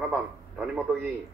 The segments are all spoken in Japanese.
7番谷本議員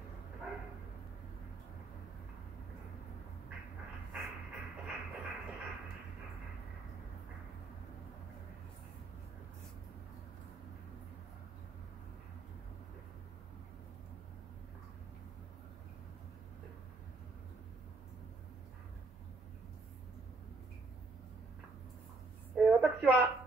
私は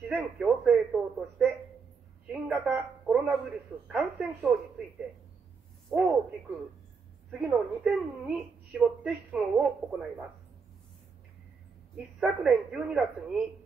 自然共生党として新型コロナウイルス感染症について大きく次の2点に絞って質問を行います一昨年12月に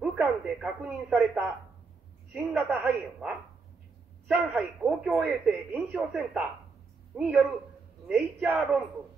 武漢で確認された新型肺炎は上海公共衛生臨床センターによるネイチャー論文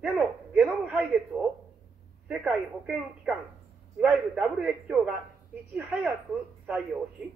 でのゲノム配列を世界保健機関いわゆる WHO がいち早く採用し、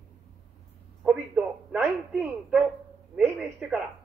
COVID-19 と命名してから、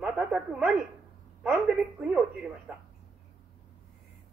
瞬く間にパンデミックに陥りました。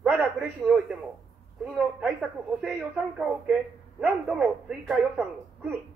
我が呉市においても、国の対策補正予算化を受け、何度も追加予算を組み、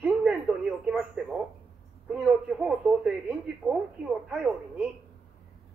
新年度におきましても、国の地方創生臨時交付金を頼りに、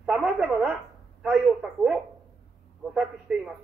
様々な対応策を模索しています。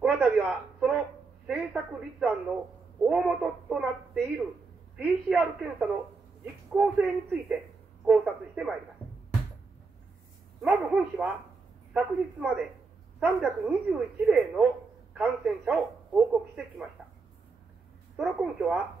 この度はその政策立案の大元となっている PCR 検査の実効性について考察してまいります。まず本市は昨日まで321例の感染者を報告してきました。その根拠は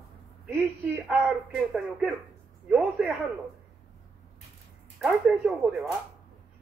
PCR 検査における陽性反応です。感染症法では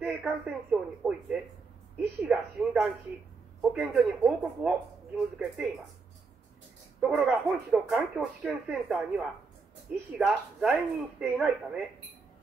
指定感染症において医師が診断し保健所に報告を義務付けています。ところが本市の環境試験センターには医師が在任していないため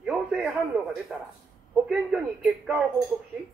陽性反応が出たら保健所に結果を報告し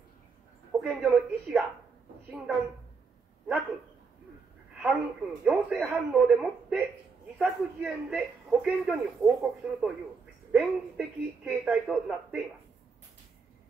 保健所の医師が診断なく反陽性反応でもって自作自演で保健所に報告するという便宜的形態となっています。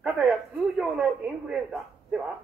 かたや通常のインフルエンザでは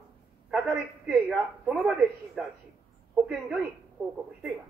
かかりつけ医がその場で診断し、保健所に報告しています。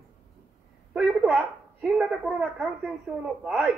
ということは、新型コロナ感染症の場合、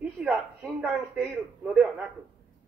医師が診断しているのではなく、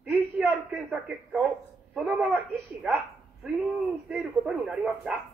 PCR 検査結果をそのまま医師が推認していることになりますが、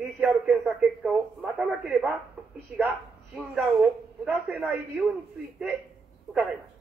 PCR 検査結果を待たなければ、医師が診断を下せない理由について伺います。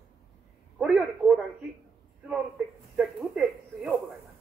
これより講談し、質問的先にて質疑を行います。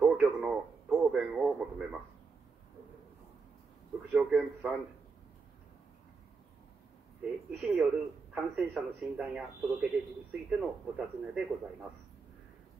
当局の答弁を求めます。医師による感染者の診断や届け出についてのお尋ねでございます。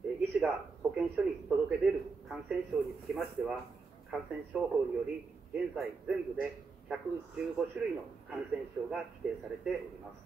医師が保健所に届け出る感染症につきましては、感染症法により現在全部で115種類の感染症が規定されております。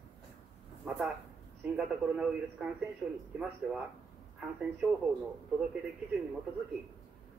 また、新型コロナウイルス感染症につきましては、感染症法の届け出基準に基づき、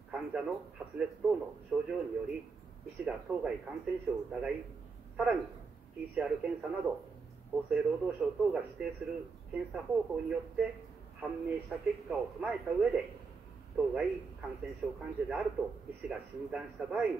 患者の発熱等の症状により、感染症を疑い、さらに PCR 検査など、厚生労働省等が指定する検査方法によって判明した結果を踏まえた上で、当該感染症患者であると医師が診断した場合に、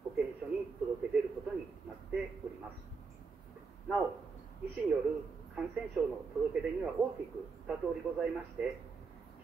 保健所に届け出ることになっております。なお、医師による感染症の届け出には大きく2通りございまして、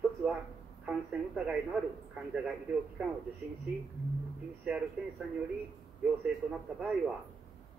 一つは感染疑いのある患者が医療機関を受診し、PCR 検査により陽性となった場合は、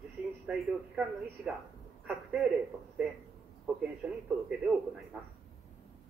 受診した医療機関の医師が確定例として保健所に届け出を行います。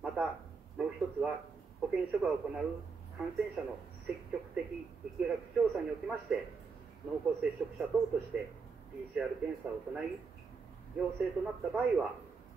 また、もう一つは保健所が行う感染者の積極的疫学調査におきまして、濃厚接触者等として PCR 検査を行い、陽性となった場合は、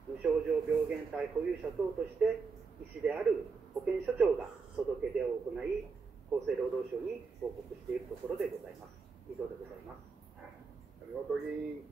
無症状病原体保有者等として医師である保健所長が届け出を行い、厚生労働省に報告しているところでございます。以上でございます。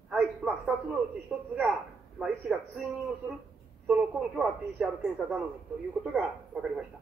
はい、まあ、2つのうち1つが、まあ、医師が追認をする、その根拠は PCR 検査頼みということが分かりました。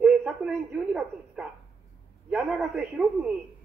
えー昨年12月5日、柳瀬博文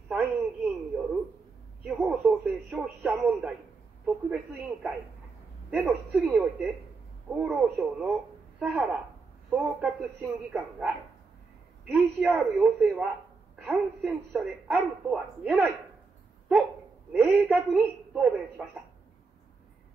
参院議員による地方創生消費者問題特別委員会での質疑において、厚労省の佐原総括審議官が PCR 陽性は感染者であるとは言えないと明確に答弁しました。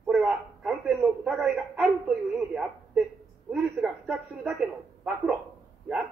これは感染の疑いがあるという意味であって、ウイルスが付着するだけの暴露や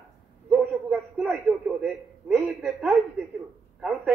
増殖が少ない状況で免疫で退治できる感染、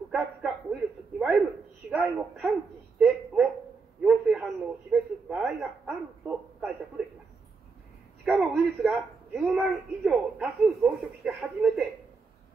不活化ウイルス、いわゆる死骸を感知しても陽性反応を示す場合があると解釈できます。しかもウイルスが10万以上多数増殖して初めて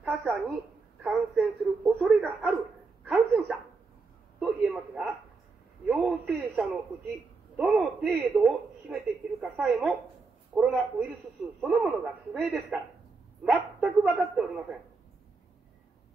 他者に感染する恐れがある感染者と言えますが、陽性者のうちどの程度を占めているかさえもコロナウイルス数そのものが不明ですから、全く分かっておりません。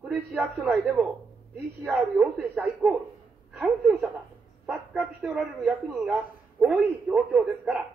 呉市役所内でも PCR 陽性者イコール感染者だ錯覚しておられる役人が多い状況ですから、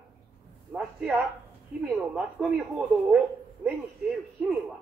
ましてや日々のマスコミ報道を目にしている市民は、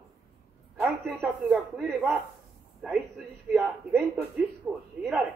感染者数が増えれば、外出自粛やイベント自粛を強いられ、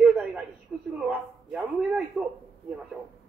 経済が萎縮するのはやむを得ないと言えましょう。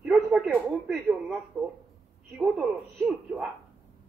広島県ホームページを見ますと、日ごとの新規は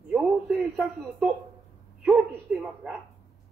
陽性者数と表記していますが、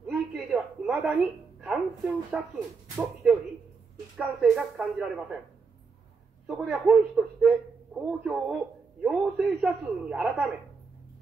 累計では未だに感染者数としており、一貫性が感じられません。そこで本市として公表を陽性者数に改め、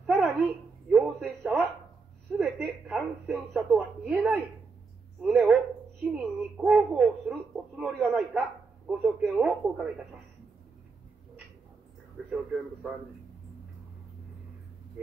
さらに陽性者は全て感染者とは言えない旨を市民に広報するおつもりはないか、ご所見をお伺いいたします。福証券部参事。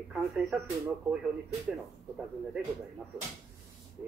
感染者数の公表についてのお尋ねでございます。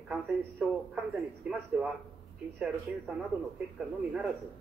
感染症患者につきましては、PCR 検査などの結果のみならず、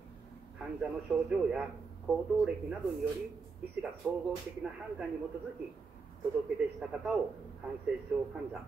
患者の症状や行動歴などにより、医師が総合的な判断に基づき、届け出した方を感染症患者、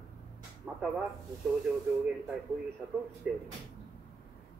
または無症状病原体保有者としております。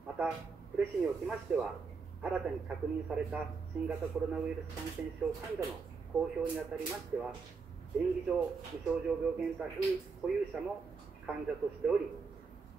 また、呉市におきましては、新たに確認された新型コロナウイルス感染症患者の公表にあたりましては、便宜上無症状病原体保有者も患者としており、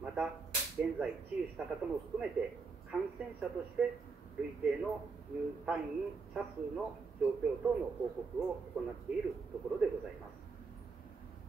また現在治癒した方も含めて感染者として累計の入退院者数の状況等の報告を行っているところでございます。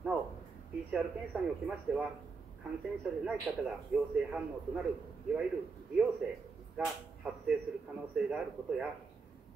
なお PCR 検査におきましては感染者でない方が陽性反応となるいわゆる偽陽性が発生する可能性があることや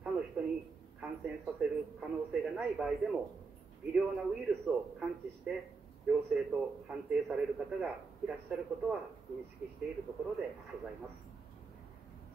他の人に感染させる可能性がない場合でも微量なウイルスを感知して陽性と判定される方がいらっしゃることは認識しているところでございます。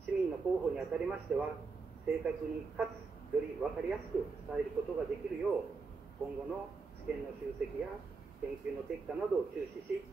市民の候補にあたりましては正確にかつより分かりやすく伝えることができるよう今後の試験の集積や研究の結果などを注視し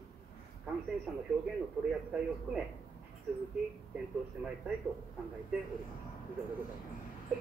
感染者の表現の取り扱いを含め引き続き検討してまいりたいと考えております以上でございます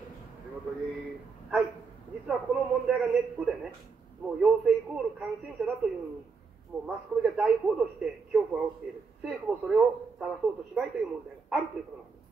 はい実はこの問題がネットでねもう陽性イコール感染者だというふうに、もうマスコミが大報道して恐怖を煽っている。政府もそれを正そうとしないという問題があるということなんです。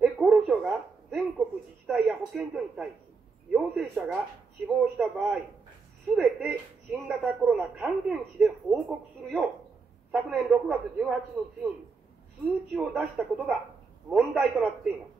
え厚労省が全国自治体や保健所に対し、陽性者が死亡した場合、すべて新型コロナ関連死で報告するよう、昨年6月18日に通知を出したことが問題となっています。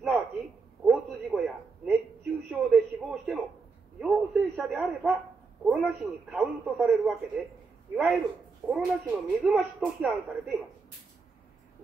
すなわち、交通事故や熱中症で死亡しても陽性者であればコロナ死にカウントされるわけで、いわゆるコロナ死の水増しと批判されています。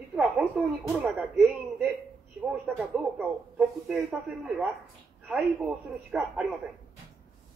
実は本当にコロナが原因で死亡したかどうかを特定させるには解剖するしかありません。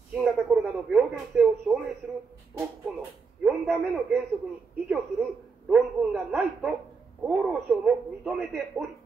新型コロナの病原性を証明する国庫の4番目の原則に依拠する論文がないと厚労省も認めており、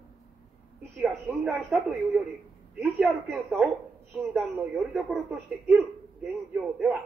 医師が診断したというより、PCR 検査を診断のよりどころとしている現状では、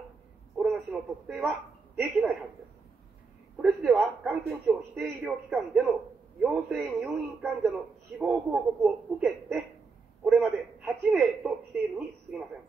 コロナ死の特定はできないはずです。呉市では感染症指定医療機関での陽性入院患者の死亡報告を受けて、これまで8名としているに過ぎません。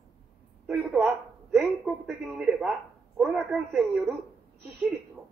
ということは、全国的に見れば、コロナ感染による致死率も、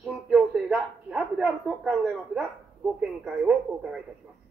信憑性が希薄であると考えますが、ご見解をお伺いいたします。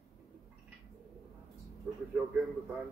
副長見部さん。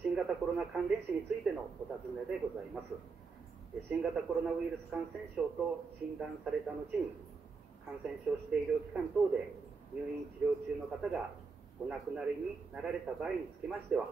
新型コロナ関連死についてのお尋ねでございます。新型コロナウイルス感染症と診断された後に、感染症指定医療機関等で入院治療中の方がお亡くなりになられた場合につきましては、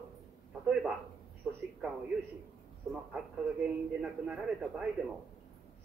例えば基礎疾患を有し、その悪化が原因で亡くなられた場合でも、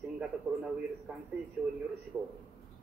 新型コロナウイルス感染症による死亡、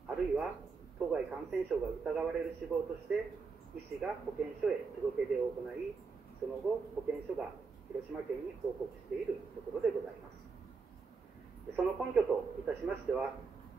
あるいは当該感染症が疑われる死亡として、医師が保健所へ届け出を行い、その後、保健所が広島県に報告しているところでございます。その根拠といたしましては、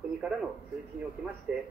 国からの通知におきまして、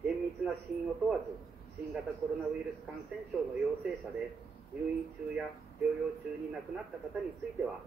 厳密な死因を問わず、新型コロナウイルス感染症の陽性者で入院中や療養中に亡くなった方については、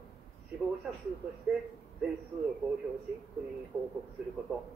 死亡者数として全数を公表し、国に報告すること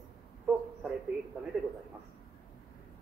とされているためでございます。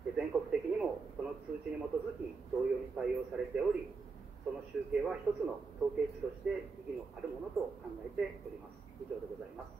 全国的にもこの通知に基づき同様に対応されており、その集計は一つの統計値として意義のあるものと考えております。以上でございます。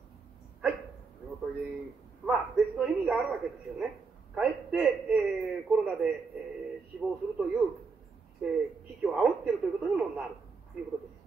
はい。まあ、別の意味があるわけですよね。かえって、えー、コロナで、えー、死亡するという、えー、危機を煽っているということにもなるということです。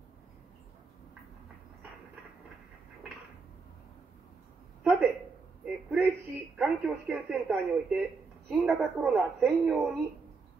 さて、えー、呉市環境試験センターにおいて、新型コロナ専用に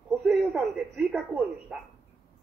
補正予算で追加購入した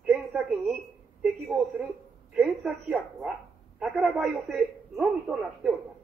検査機に適合する検査試薬は宝バイオ製のみとなっております。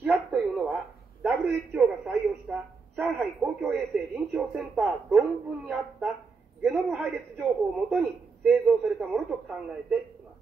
試薬というのは WHO が採用した上海公共衛生臨床センター論文にあったゲノム配列情報をもとに製造されたものと考えています。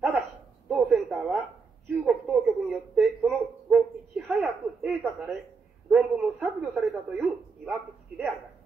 ただし、同センターは中国当局によってその後いち早く閉鎖され、論文も削除されたといういわくつきであります。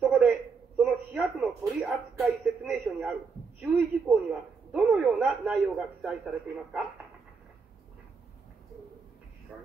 そこで、その試薬の取扱説明書にある注意事項には、どのような内容が記載されていますか？環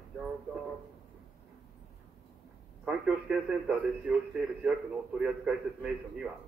境試験センターで使用している試薬の取扱説明書には、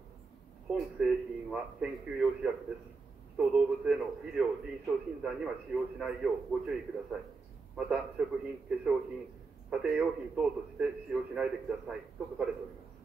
本製品は研究用試薬です。人動物への医療、臨床診断には使用しないようご注意ください。また、食品、化粧品、家庭用品等として使用しないでくださいと書かれております。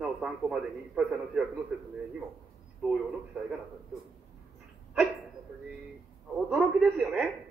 なお参考までに他社の試薬の説明にも同様の記載がなされております。はい。驚きですよね。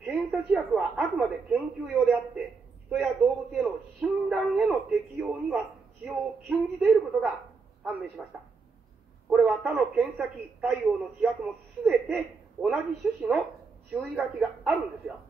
検査試薬はあくまで研究用であって、人や動物への診断への適用には使用を禁じていることが判明しました。これは他の検査機対応の試薬も全て同じ趣旨の注意書きがあるんですよ。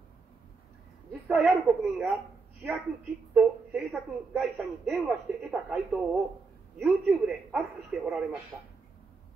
実際ある国民が試薬キット製作会社に電話して得た回答を YouTube でアップしておられました。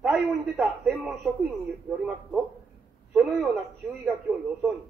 対応に出た専門職員によりますと、そのような注意書きをよそに、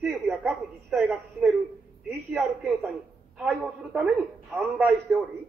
政府や各自治体が進める PCR 検査に対応するために販売しており、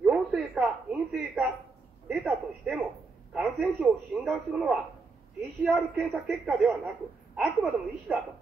陽性か陰性か出たとしても、感染症を診断するのは PCR 検査結果ではなく、あくまでも医師だと。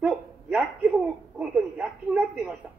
と薬機法根拠に薬機になっていました。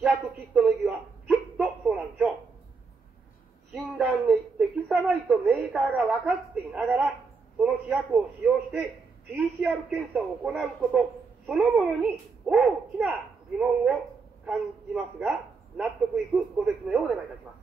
試薬キットの意義はきっとそうなんでしょう。診断に適さないとメーカーが分かっていながら、その試薬を使用して PCR 検査を行うことそのものに大きな疑問を感じますが、納得いくご説明をお願いいたします。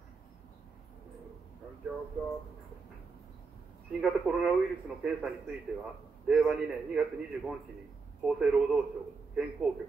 新型コロナウイルスの検査については、令和2年2月25日に厚生労働省健康局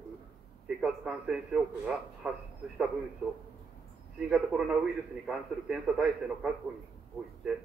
血圧感染症科が発出した文書新型コロナウイルスに関する検査体制の確保において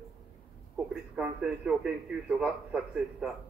国立感染症研究所が作成した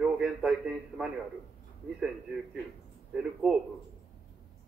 病原体検出マニュアル 2019N 公部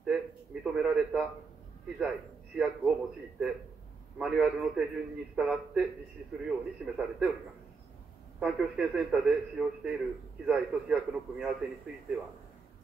で認められた機材試薬を用いてマニュアルの手順に従って実施するように示されております環境試験センターで使用している機材と試薬の組み合わせについては、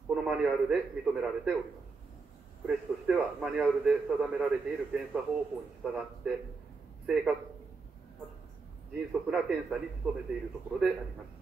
このマニュアルで認められております。プレスとしては、マニュアルで定められている検査方法に従って、正確、迅速な検査に努めているところであります。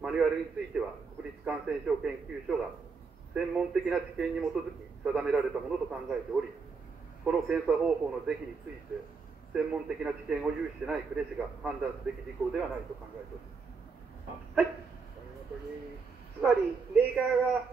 マニュアルについては、国立感染症研究所が専門的な知見に基づき定められたものと考えており、この検査方法の是非について、専門的な知見を有してない呉市が判断すべき事項ではないと考えております。はい。つまり、メーカーが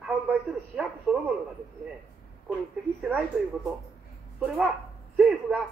販売する試薬そのものがですね、これに適してないということ、それは政府が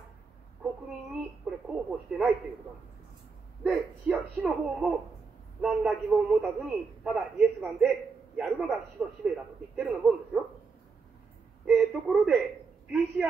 国民にこれ広報してないということなんです。で、市の方も何ら疑問を持たずに、ただイエスマンでやるのが市の使命だと言ってるようなもんですよ。えー、ところで、PCR、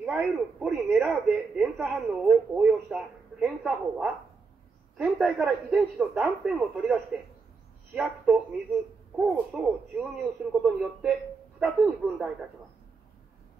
いわゆるポリメラーゼ連鎖反応を応用した検査法は、検体から遺伝子の断片を取り出して、試薬と水、酵素を注入することによって2つに分断いたします。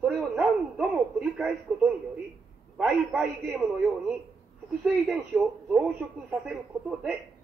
それを何度も繰り返すことにより、売買ゲームのように複製遺伝子を増殖させることで、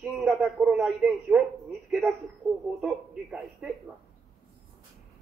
新型コロナ遺伝子を見つけ出す方法と理解しています。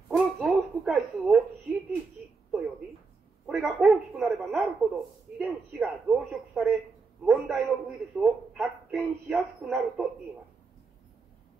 この増幅回数を CT 値と呼び、これが大きくなればなるほど遺伝子が増殖され、問題のウイルスを発見しやすくなると言います。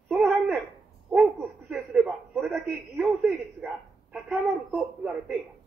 その反面、多く複製すれば、それだけ偽陽性率が高まると言われています。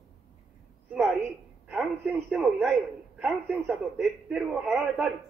つまり、感染してもいないのに、感染者とレッテルを貼られたり、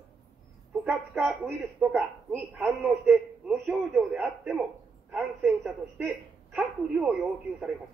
不活化ウイルスとかに反応して無症状であっても、感染者として隔離を要求されます。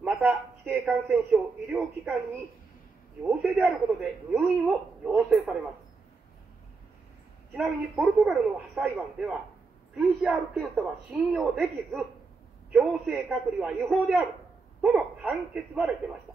また、指定感染症医療機関に陽性であることで入院を要請されます。ちなみに、ポルトガルの裁判では、PCR 検査は信用できず、強制隔離は違法であるとの判決まで出ました。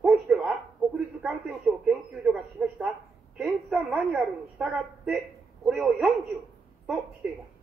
本紙では、国立感染症研究所が示した検査マニュアルに従って、これを40としています。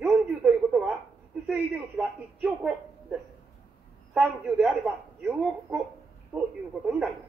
40ということは、複製遺伝子は1兆個です。30であれば10億個ということになります。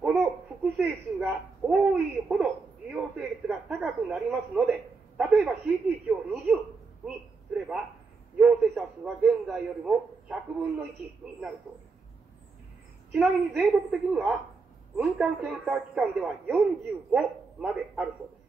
この複製数が多いほど利用性率が高くなりますので、例えば CT 値を20にすれば、陽性者数は現在よりも100分の1になるそうです。ちなみに全国的には、民間検査機関では45まであるそうです。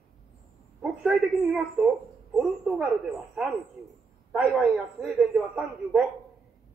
国際的に見ますと、ポルトガルでは30、台湾やスウェーデンでは35、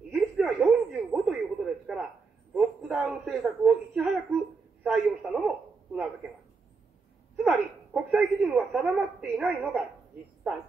イギリスでは45ということですから、ロックダウン政策をいち早く採用したのもうなずけます。つまり、国際基準は定まっていないのが実態。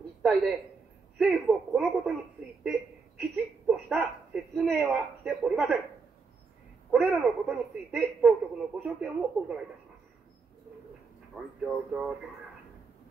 実態で、政府もこのことについてきちっとした説明はしておりません。これらのことについて、当局のご所見をお伺いいたします。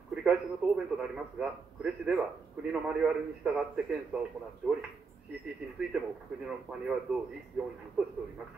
繰り返しの答弁となりますが、呉市では国のマニュアルに従って検査を行っており、CTT についても国のマニュアル通り40としております。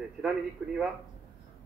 えちなみに国は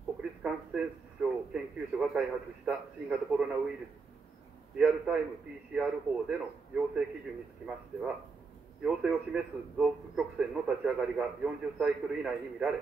国立感染症研究所が開発した新型コロナウイルスリアルタイム PCR 法での陽性基準につきましては陽性を示す増幅曲線の立ち上がりが40サイクル以内に見られ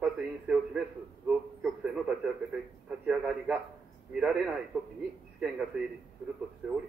かつ陰性を示す増幅曲線の立ち上がりが見られないときに試験が成立するとしており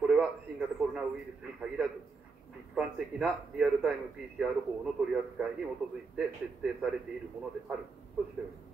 これは新型コロナウイルスに限らず一般的なリアルタイム PCR 法の取り扱いに基づいて設定されているものであるとしております。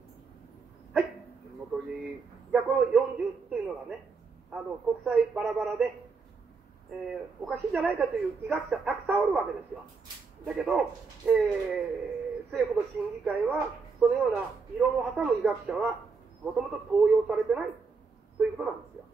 はい。元に。じゃあ、この40というのがね、あの、国際バラバラで、えー、おかしいじゃないかという医学者たくさんおるわけですよ。だけど、えー、政府の審議会は、そのような色の挟む医学者は、もともと登用されてないということなんですよ。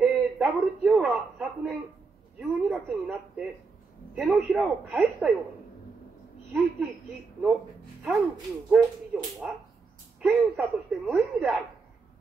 えー、WTO は昨年12月になって、手のひらを返したように、CT 値の35以上は、検査として無意味である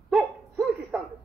と通知したんです。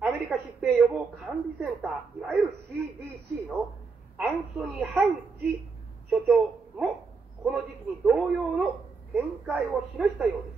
アメリカ疾病予防管理センター、いわゆる CDC のアンソニー・ハウチ所長もこの時期に同様の見解を示したようです。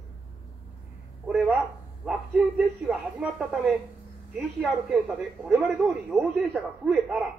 これはワクチン接種が始まったため、PCR 検査でこれまで通り陽性者が増えたら、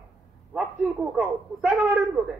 ワクチン効果を疑われるので、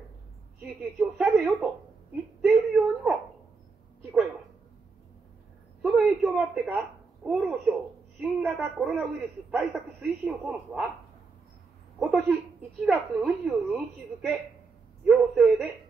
CT 値を下げよと言っているようにも聞こえます。その影響もあってか、厚労省新型コロナウイルス対策推進本部は、今年1月22日付、要請で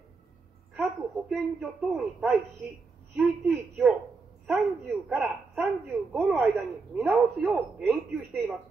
各保健所等に対し CT 値を30から35の間に見直すよう言及しています。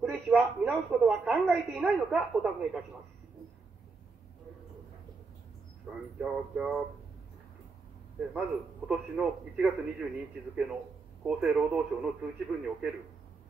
呉市は見直すことは考えていないのかお尋ねいたします。まず今年の1月22日付の厚生労働省の通知文における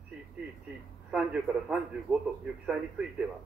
CT 値30から35という記載については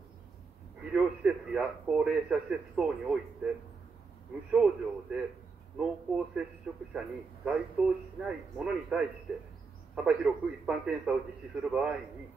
医療施設や高齢者施設等において無症状で濃厚接触者に該当しないものに対して幅広く一般検査を実施する場合に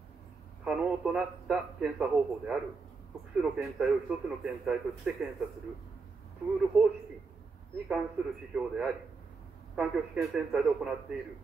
可能となった検査方法である複数の検体を一つの検体として検査するプール方式に関する指標であり、環境試験センターで行っている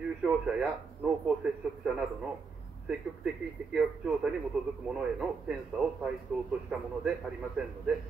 優勝者や濃厚接触者などの積極的疫学調査に基づくものへの検査を対象としたものでありませんので、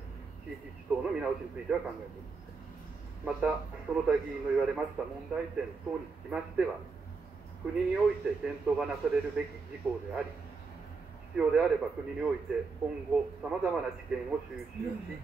CT 値等の見直しについては考えております。また、その他議員の言われました問題点等につきましては、国において検討がなされるべき事項であり、必要であれば国において今後、さまざまな知見を収集し、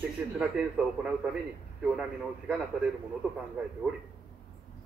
適切な検査を行うために必要な見直しがなされるものと考えており、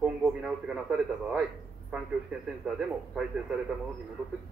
今後見直しがなされた場合、環境試験センターでも改正されたものに基づき、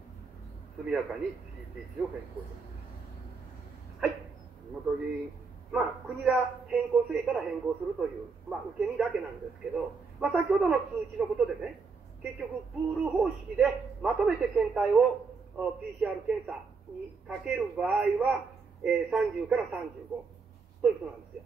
速やかに CT 値を変更します。はい。元議員、まあ、国が変更すれたら変更するという、まあ、受け身だけなんですけど、まあ、先ほどの通知のことでね、結局、プール方式でまとめて検体を PCR 検査にかける場合は、えー30から35ということなんですよ。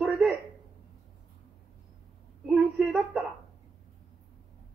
それで、陰性だったら、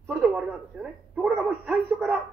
それで終わりなんですよね。ところがもし最初から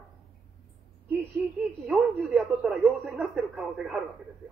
T- CT 値40で雇ったら陽性になってる可能性があるわけですよ。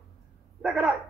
だから、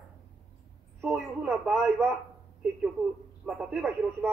そういうふうな場合は、結局、まあ、例えば広島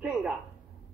県が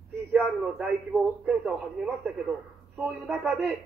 PCR の大規模検査を始めましたけど、そういう中で、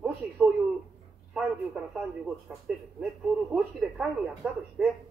もしそういう30から35を使ってですね、プール方式で会議やったとして、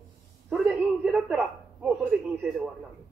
それで陰性だったら、もうそれで陰性で終わりなんです。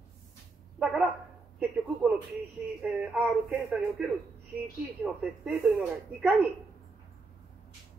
だから、結局この PCR 検査における CT 値の設定というのが、いかに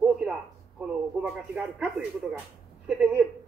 大きなこのごまかしがあるかということが透けて見える。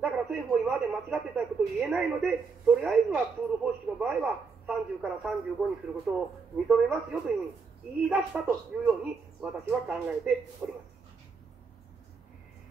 だから政府も今まで間違ってたことを言えないので、とりあえずはプール方式の場合は30から35にすることを認めますよというふうに言い出したというように私は考えております。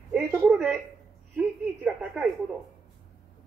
えーところで CT 値が高いほど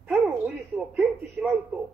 他のウイルスを検知しまうと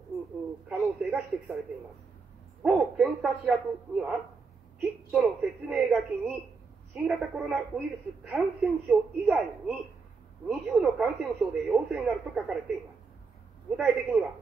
可能性が指摘されています。某検査試薬には、キットの説明書きに新型コロナウイルス感染症以外に20の感染症で陽性になると書かれています。具体的には、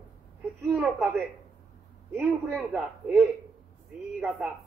普通の風邪、インフルエンザ A、B 型、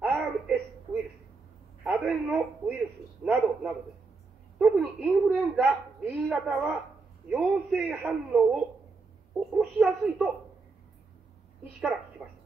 RS ウイルス、アデノウイルスなどなどです。特にインフルエンザ B 型は陽性反応を起こしやすいと医師から聞きました。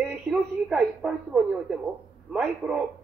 えー日野市議会一般質問においても、マイクロ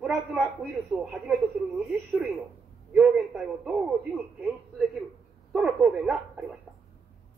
プラズマウイルスをはじめとする20種類の病原体を同時に検出できるとの答弁がありました。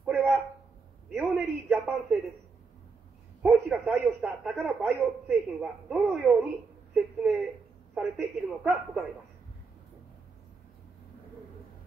これはビオネリージャパン製です。本市が採用した宝バイオ製品はどのように説明されているのか伺います。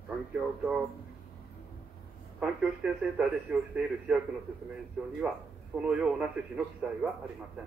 環境と環境試験センターで使用している試薬の説明書には、そのような趣旨の記載はありません。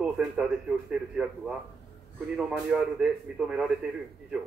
当センターで使用している試薬は、国のマニュアルで認められている以上、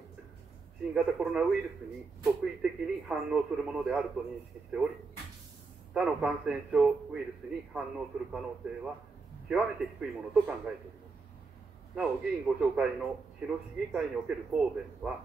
新型コロナウイルスに特異的に反応するものであると認識しており、他の感染症ウイルスに反応する可能性は極めて低いものと考えております。なお、議員ご紹介の日野市議会における答弁は、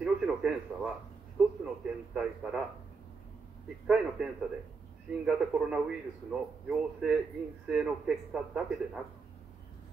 日野市の検査は1つの検体から1回の検査で新型コロナウイルスの陽性、陰性の結果だけでなく、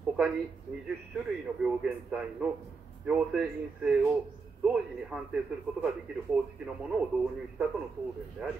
他に20種類の病原体の陽性、陰性を同時に判定することができる方式のものを導入したとの答弁であり、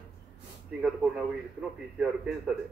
新型コロナウイルスの PCR 検査で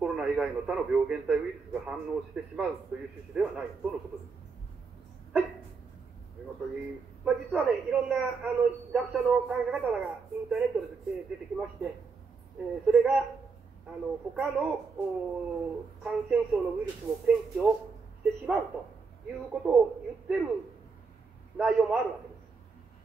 コロナ以外の他の病原体ウイルスが反応してしまうという趣旨ではないとのことです。はい。地元議員、まあ、実はね、いろんなあの学者の考え方がインターネットで出てきまして、えーそれがあの他の感染症のウイルスも検知をしてしまうということを言ってる内容もあるわ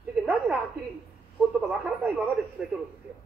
けです。で何がはっきり本当かわからないままで進めてるんですよ。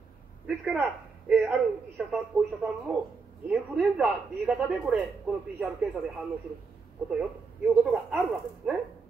ですから、えーある医者さん、お医者さんも、インフルエンザ B 型でこれ、この PCR 検査で反応することよということがあるわけですね。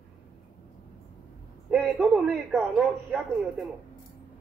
えーどのメーカーの試薬によっても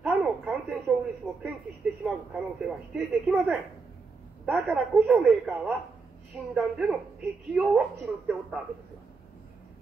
他の感染症ウイルスも検知してしまう可能性は否定できません。だからこそメーカーは診断での適用を決めておったわけですよ。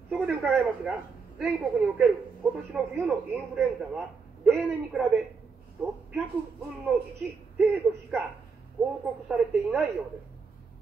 そこで伺いますが全国における今年の冬のインフルエンザは例年に比べ600分の1程度しか報告されていないようです。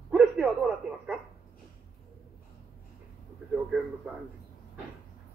これ市ではどうなっていますか、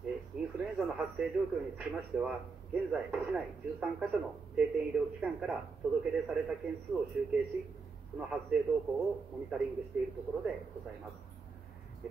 インフルエンザの発生状況につきましては、現在、市内13カ所の定点医療機関から届け出された件数を集計し、その発生動向をモニタリングしているところでございます。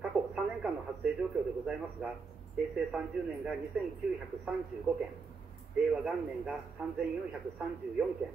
過去3年間の発生状況でございますが、平成30年が2935件、令和元年が3434件、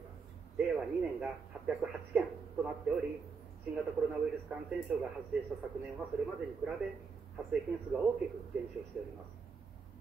令和2年が808件となっており、新型コロナウイルス感染症が発生した昨年はそれまでに比べ発生件数が大きく減少しております。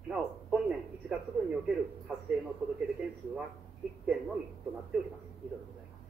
なお、本年1月分における発生の届け出件数は1件のみとなっております。以上でございま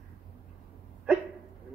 す。はい。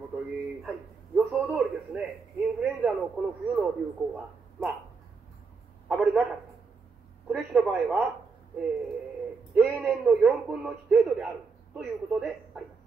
本議員。はい。予想通りですね、インフルエンザのこの冬の流行は、まあ、あまりなかった。呉市の場合は、えー、例年の4分の1程度であるということであります。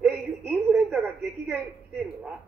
えー、インフルエンザが激減しているのは、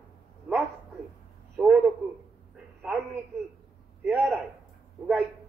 マスク、消毒、3密、手洗い、うがい、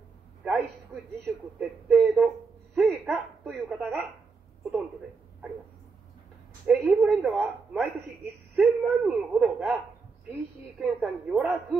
外出自粛徹底の成果という方がほとんどであります。えインフルエンザは毎年1000万人ほどが PC 検査によらず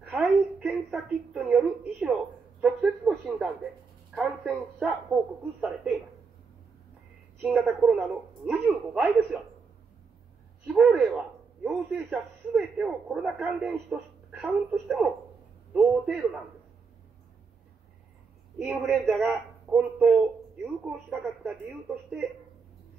簡易検査キットによる医師の直接の診断で感染者報告されています。新型コロナの25倍ですよ。死亡例は陽性者全てをコロナ関連死とカウントしても同程度なんです。インフルエンザが混沌、流行しなかった理由として、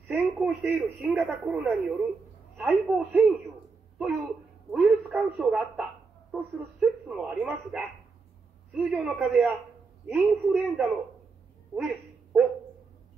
先行している新型コロナによる細胞占有というウイルス干渉があったとする説もありますが、通常の風邪やインフルエンザのウイルスを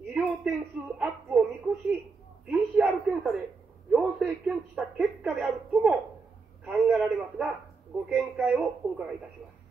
医療点数アップを見越し、PCR 検査で陽性検知した結果であるとも考えられますが、ご見解をお伺いいたします。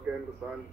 副長検部さん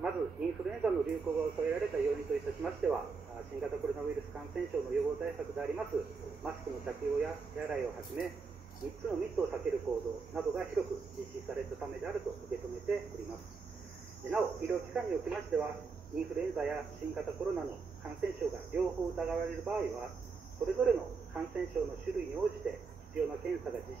まず、インフルエンザの流行が抑えられた要因といたしましては、新型コロナウイルス感染症の予防対策であります、マスクの着用や手洗いをはじめ、3つの密を避ける行動などが広く実施されたためであると受け止めております。なお、医療機関におきましては、インフルエンザや新型コロナの感染症が両方疑われる場合は、それぞれの感染症の種類に応じて必要な検査が実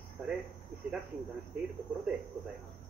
施され、医師が診断しているところでございます。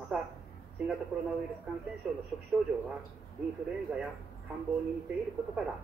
また、新型コロナウイルス感染症の初期症状はインフルエンザや感冒に似ていることから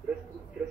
広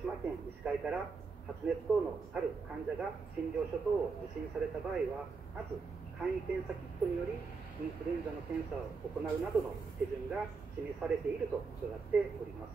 島県医師会から発熱等のある患者が診療所等を受診された場合はまず簡易検査キットによりインフルエンザの検査を行うなどの手順が示されていると伺っております。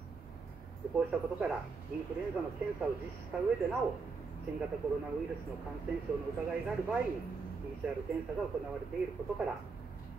こうしたことからインフルエンザの検査を実施した上でなお新型コロナウイルスの感染症の疑いがある場合に PCR 検査が行われていることから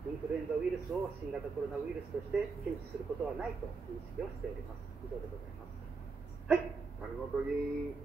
インフルエンザウイルスを新型コロナウイルスとして検知することはないと認識をしております。以上でございます。はい。谷本議員。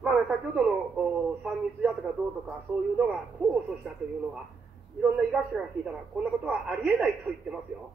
まあ、ね、先ほどの3密やとかどうとか、そういうのが功を奏したというのは、いろんな医学者が聞いたら、こんなことはありえないと言ってますよ。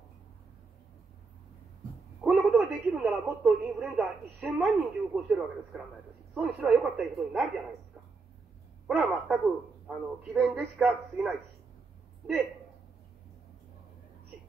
こんなことができるなら、もっとインフルエンザ1000万人流行してるわけですから、毎年。そうにすればよかったいうことになるじゃないですか。これは全く、あの、詭弁でしか過ぎないし。で、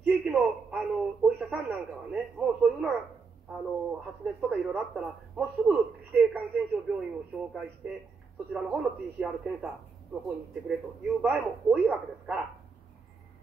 地域のあのお医者さんなんかはね、もうそういうのがあの発熱とかいろいろあったら、もうすぐ指定感染症病院を紹介して、そちらの方の PCR 検査の方に行ってくれという場合も多いわけですから、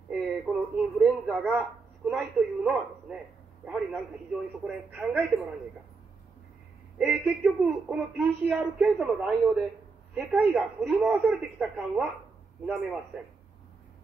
えー、このインフルエンザが少ないというのはですね、やはりなんか非常にそこら辺考えてもらわないか。えー、結局、この PCR 検査の乱用で、世界が振り回されてきた感は否めません。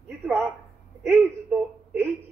実は、エイズと HIV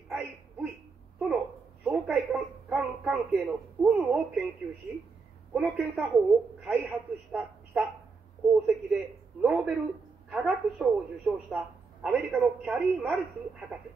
との相関関係の有無を研究し、この検査法を開発したした功績でノーベル化学賞を受賞したアメリカのキャリー・マリス博士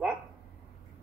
は、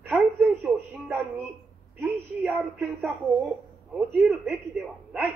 感染症診断に PCR 検査法を用いるべきではない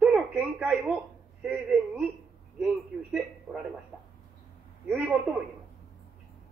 との見解を生前に言及しておられました。遺言とも言えます。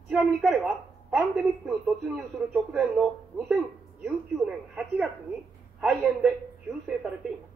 ちなみに彼はパンデミックに突入する直前の2019年8月に肺炎で急逝されています。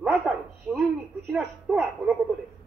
まさに死人に口なしとはこのことです。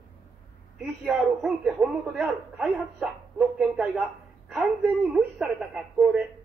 PCR 本家本元である開発者の見解が完全に無視された格好で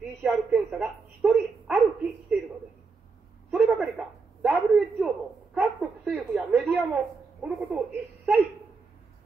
PCR 検査が一人歩きしているのです。そればかりか WHO も各国政府やメディアもこのことを一切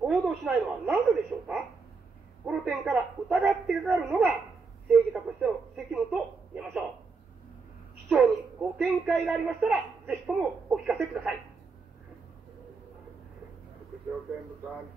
報道しないのはなぜでしょうか？この点から疑ってかかるのが政治家としての責務と言えましょう。市長にご見解がありましたら、ぜひともお聞かせください。副長検部さん。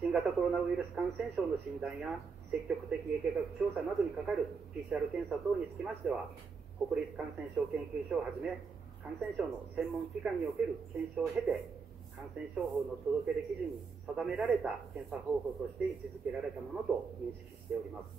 新型コロナウイルス感染症の診断や積極的疫学調査などにかかる PCR 検査等につきましては、国立感染症研究所をはじめ、感染症の専門機関における検証を経て、感染症法の届け出基準に定められた検査方法として位置づけられたものと認識しております。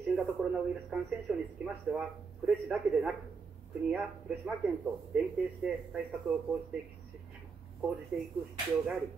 新型コロナウイルス感染症につきましては、呉市だけでなく、国や広島県と連携して対策を講じていく講じていく必要があり、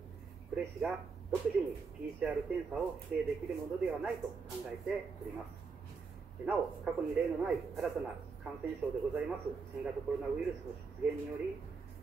呉市が独自に PCR 検査を指定できるものではないと考えております。なお、過去に例のない新たな感染症でございます新型コロナウイルスの出現により、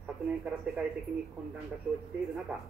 昨年から世界的に混乱が生じている中、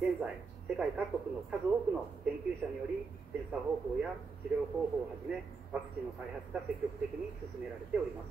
現在、世界各国の数多くの研究者により、検査方法や治療方法をはじめ、ワクチンの開発が積極的に進められております。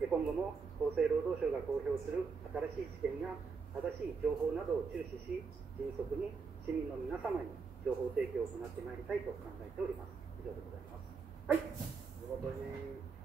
今後も厚生労働省が公表する新しい知見や正しい情報などを注視し、迅速に市民の皆様に情報提供を行ってまいりたいと考えております。以上でございます。はい。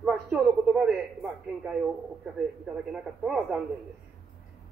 まあ、市長の言葉で、まあ、見解をお聞かせいただけなかったのは残念です。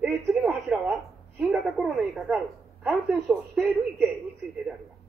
えー、次の柱は、新型コロナにかかる感染症指定類型についてであります。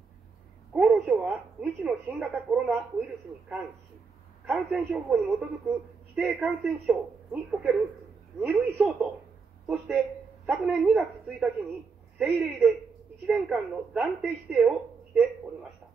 厚労省は未知の新型コロナウイルスに関し、感染症法に基づく指定感染症における2類相当、そして昨年2月1日に政令で1年間の暫定指定をしておりました。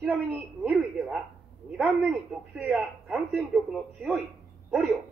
ちなみに2類では、2番目に毒性や感染力の強いポリオ、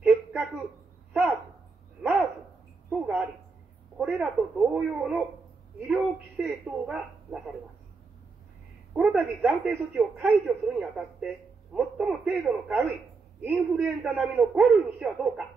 結核、SARS、MERS 等があり、これらと同様の医療規制等がなされます。この度暫定措置を解除するにあたって、最も程度の軽いインフルエンザ並みの5類にしてはどうか、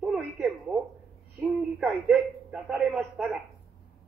との意見も審議会で出されましたが、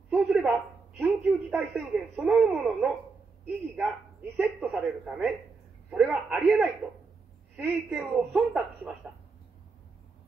そうすれば緊急事態宣言そのものの意義がリセットされるため、それはありえないと政権を忖度しました。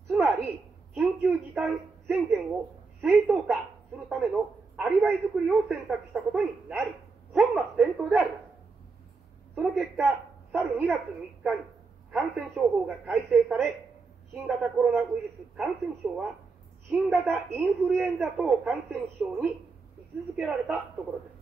つまり、緊急事態宣言を正当化するためのアリバイ作りを選択したことになり、本末転倒であります。その結果、去る2月3日に感染症法が改正され、新型コロナウイルス感染症は新型インフルエンザ等感染症に位置づけられたところです。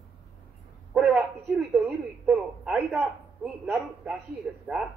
これは1類と2類との間になるらしいですが、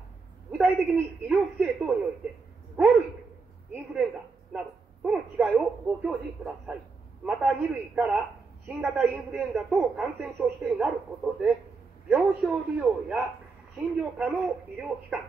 具体的に医療規制等において5類インフルエンザなどとの違いをご教示ください。また2類から新型インフルエンザ等感染症指定になることで、病床利用や診療可能医療機関、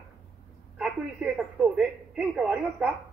隔離政策等で変化はありますか？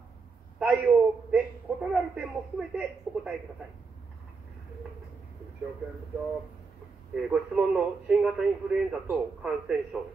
対応で異なる点も含めてお答えください。ご質問の新型インフルエンザ等感染症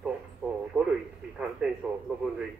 と5類感染症の分類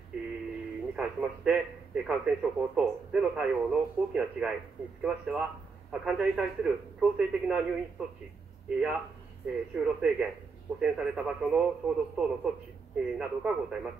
に関しまして、感染症法等での対応の大きな違いにつきましては、患者に対する強制的な入院措置や、えー、就労制限、汚染された場所の消毒等の措置、えー、などがございます。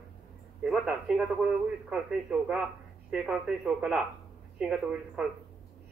えー、また、新型コロナウイルス感染症が指定感染症から新型ウイルス感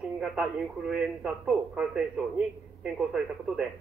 新型インフルエンザ等感染症に変更されたことで、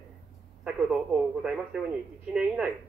先ほどございましたように、1年以内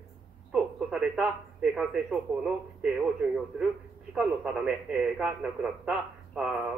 ととされた感染症法の規定を準用する期間の定めがなくなった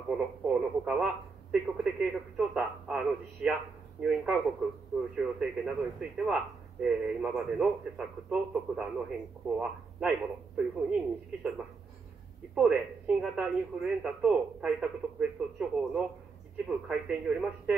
もののほかは、積極的計画調査の実施や入院勧告、就労制限などについてはえ、今までの施策と特段の変更はないものというふうに認識しております。一方で、新型インフルエンザ等対策特別措置法の一部改正によりまして、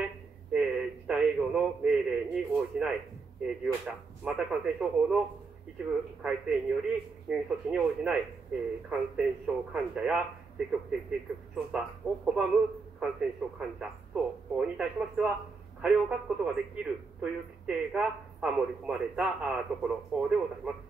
えー、時短営業の命令に応じない、えー、事業者、また感染症法の一部改正により入院措置に応じない、えー、感染症患者や積極的積極調査を拒む感染症患者等に対しましては、過料を課すことができるという規定が盛り込まれたところでございます。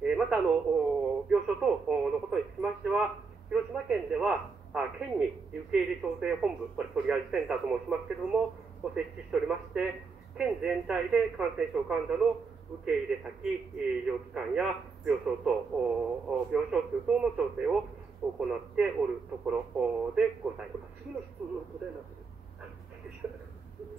えまたあの、病床等のことにつきましては、広島県では、県に受け入れ調整本部、これトリアージセンターと申しますけれども、を設置しておりまして、県全体で感染症患者の受け入れ先、医療機関や病床等、病床数等の調整を行っておるところでございます。次の質問の答えな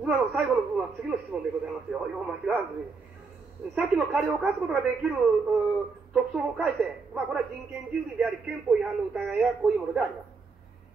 今の最後の部分は次の質問でござい。ますよ。よう間違わずに。さっきの過料を課すことができる。特措法改正、まあ、これは人権蹂躙であり、憲法違反の疑い。がこうい。うものであります。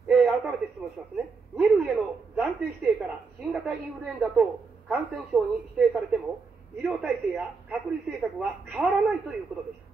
えー改めて質問しますね。2類への暫定指定から新型インフルエンザ等感染症に指定されても、医療体制や隔離政策は変わらない。ということでした。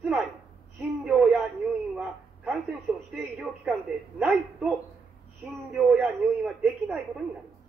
つまり、診療や入院は感染症指定医療機関でないと、診療や入院はできないことになります。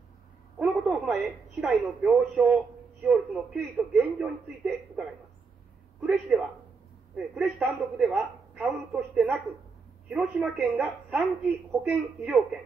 このことを踏まえ、市内の病床使用率の経緯と現状について伺います。呉市では、え呉市単独ではカウントしてなく、広島県が3次保険医療圏、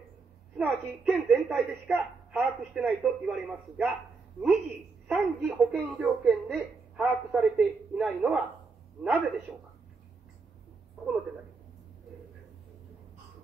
すなわち県全体でしか把握してないと言われますが、2次、3次保険医療圏で把握されていないのはなぜでしょうか。ここの点だけ。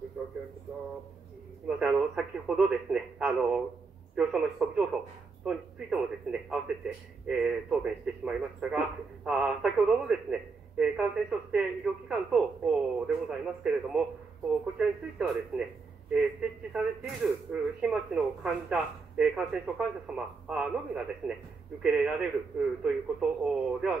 すみません、あの、先ほどですね、あの、病床の逼迫状況等についてもですね、合わせて、えー答弁してしまいましたが、あー先ほどのですね、えー感染症指定医療機関等おでございますけれども、おこちらについてはですね、えー設置されているう新町の患者、えー感染症患者様のみがですね、受け入れられるうということおでは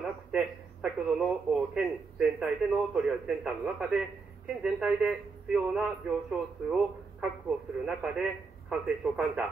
なくて、先ほどのお県全体での取り扱いセンターの中で、県全体で必要な病床数を確保する中で、感染症患者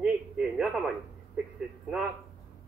に、えー皆様に適切な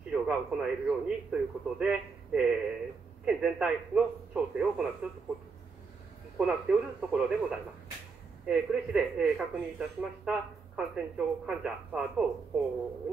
治療が行えるようにということで、えー県全体の調整を行っているとこ行っておるところでございます。えー呉市で、えー確認いたしました感染症患者等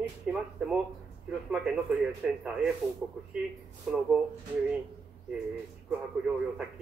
につきましても、広島県の取り扱いセンターへ報告し、その後、入院、えー宿泊療養先、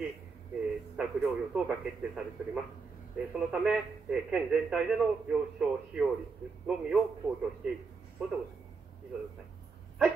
えー自宅療養等が決定されております。えーそのため、えー県全体での病床使用率のみを公表しているところでございます。以上でございます。はい。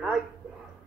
はい。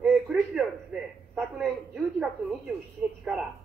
えー呉市ではですね、昨年11月27日から、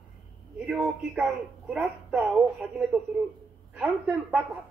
医療機関クラスターをはじめとする感染爆発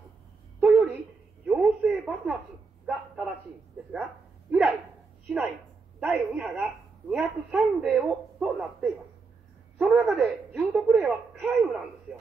とより陽性爆発が正しいですが、以来、市内第2波が203例をとなっています。その中で重篤例は皆無なんですよ。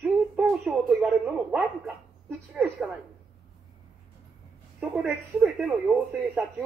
中等症と言われるのもわずか1例しかないんです。そこで全ての陽性者中、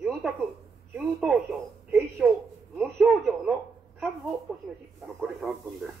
重篤、中等症、軽症、無症状の数をお示しください。残り3分です。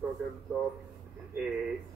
副長検討えー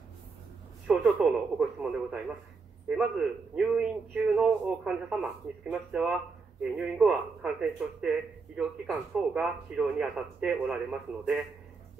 症状等のご質問でございます。えーまず、入院中の患者様につきましては、えー入院後は染症指定医療機関等が治療に当たっておられますので、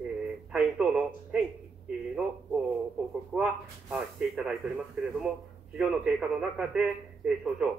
えー退院等の転機の報告はあしていただいておりますけれども、治療の経過の中で、えー症状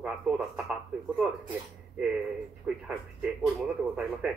がどうだったかということはですね、えー逐一把握しておるものでございません。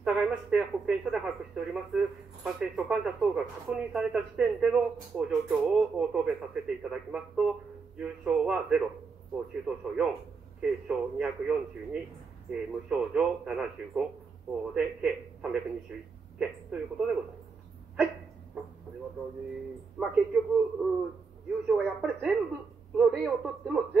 従いまして、保健所で把握しております感染症患者等が確認された時点での状況を答弁させていただきますと、重症は0、お中等症4、軽症242、えー無症状75で、計321件ということでございます。はい。橋本議員まあ、結局、重症がやっぱり全部の例をとってもゼ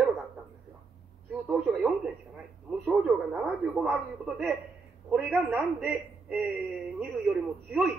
ロだったんですよ。中等症が4件しかない。無症状が75もあるということで、これがなんで、え2類よりも強い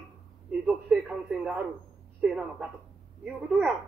えー属性感染がある指定なのかということが、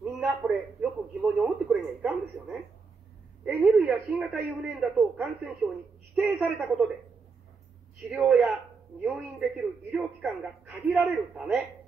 みんなこれよく疑問に思ってくれにはいかんですよね。え2類や新型インフルエンザ等感染症に指定されたことで、治療や入院できる医療機関が限られるため、